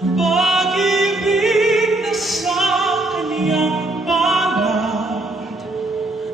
Pag-ibig na sa kanyang palad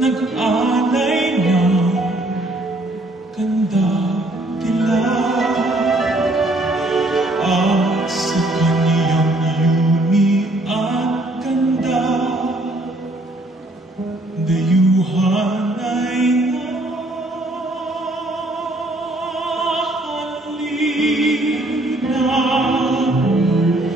Nag-alay ng ganda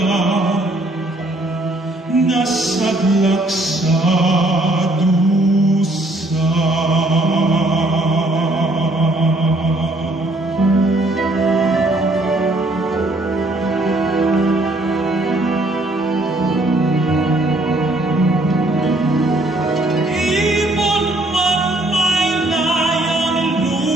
God.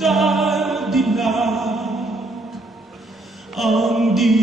dahil dilag ang di